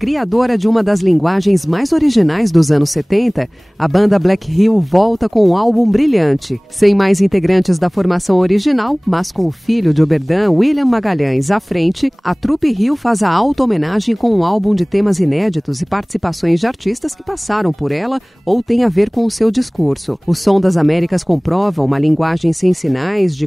Criadora de uma das linguagens mais originais dos anos 70, a banda Black Hill volta com um álbum brilhante. Sem mais integrantes da formação original, mas com o filho de Oberdan, William Magalhães, à frente, a Trupe Hill faz a auto-homenagem com um álbum de temas inéditos e participações de artistas que passaram por ela ou têm a ver com o seu discurso. O Som das Américas comprova uma linguagem sem sinais, de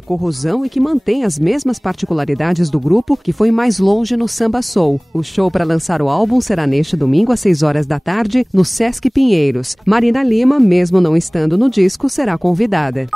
corrosão e que mantém as mesmas particularidades do grupo, que foi mais longe no samba soul. O show para lançar o álbum será neste domingo às 6 horas da tarde no Sesc Pinheiros. Marina Lima, mesmo não estando no disco, será convidada.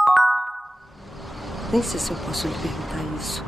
Nem sei se eu posso lhe perguntar isso.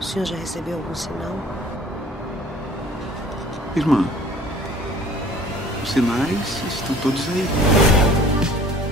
O senhor já recebeu algum sinal? Irmã, os sinais estão todos aí.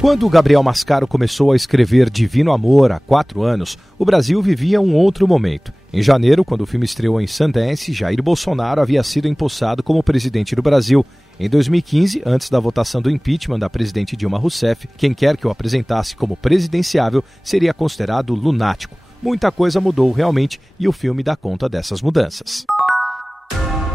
Quando Gabriel Mascaro começou a escrever Divino Amor há quatro anos, o Brasil vivia um outro momento. Em janeiro, quando o filme estreou em Sundance, Jair Bolsonaro havia sido empossado como presidente do Brasil. Em 2015, antes da votação do impeachment da presidente Dilma Rousseff, quem quer que o apresentasse como presidenciável seria considerado lunático. Muita coisa mudou realmente e o filme dá conta dessas mudanças.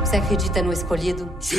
Você acredita no escolhido? Sim.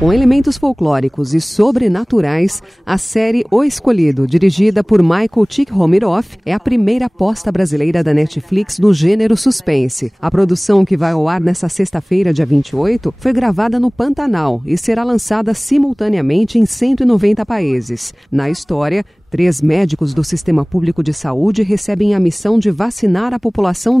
Com elementos folclóricos e sobrenaturais, a série O Escolhido, dirigida por Michael Tikhomirov, é a primeira aposta brasileira da Netflix no gênero suspense. A produção, que vai ao ar nesta sexta-feira, dia 28, foi gravada no Pantanal e será lançada simultaneamente em 190 países. Na história, Três médicos do Sistema Público de Saúde recebem a missão de vacinar a população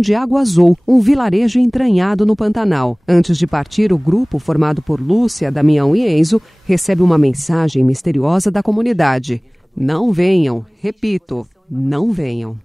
de Água Azul, um vilarejo entranhado no Pantanal. Antes de partir, o grupo, formado por Lúcia, Damião e Enzo, recebe uma mensagem misteriosa da comunidade. Não venham, repito, não venham.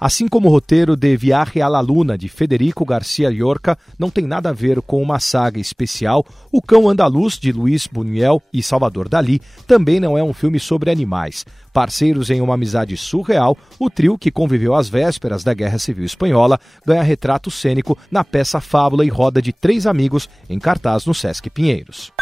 Assim como o roteiro de Viaje a la Luna, de Federico Garcia Llorca, não tem nada a ver com uma saga especial, O Cão Andaluz, de Luiz Buñuel e Salvador Dali, também não é um filme sobre animais. Parceiros em uma amizade surreal, o trio, que conviveu às vésperas da Guerra Civil Espanhola, ganha retrato cênico na peça Fábula e Roda de Três Amigos, em cartaz no Sesc Pinheiros.